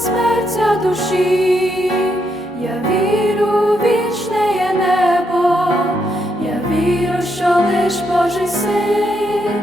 безсмертя душі, я вірю в вічне є небо, я вірю, що лиш Божий син,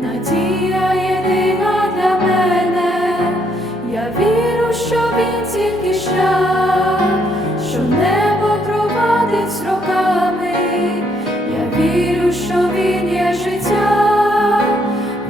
надія єдина для мене, я вірю, що він тільки шлях, що небо провадить з роками, я вірю, що він є життя.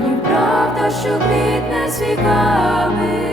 Ні, правда, що квітне з віками.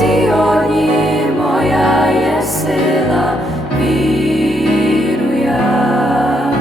Одній моя є сила, вірю я,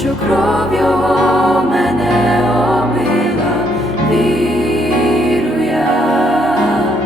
що кров його мене омила, вірю я,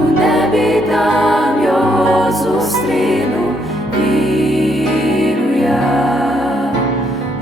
у небі там його зустріну, вірю я,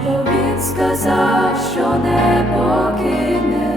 бо сказав, що не покине.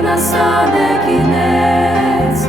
Вірю, настане кінець,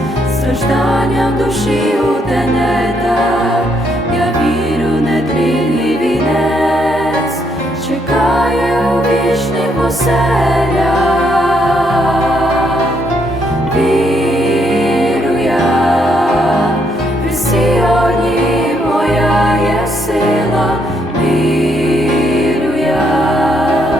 в душі у тенета, я вірю, нетлінний вінець, чекає у вічних оселях.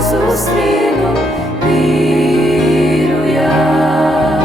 Зустріну, віру я,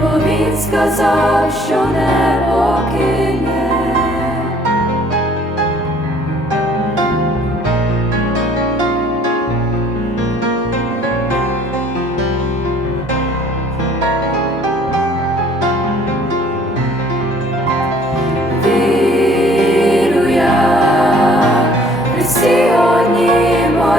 бо він сказав, що не покине.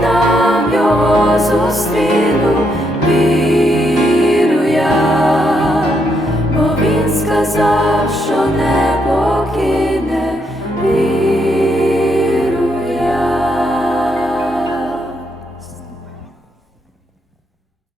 там його зустріну, віру я, бо він сказав, що не покине.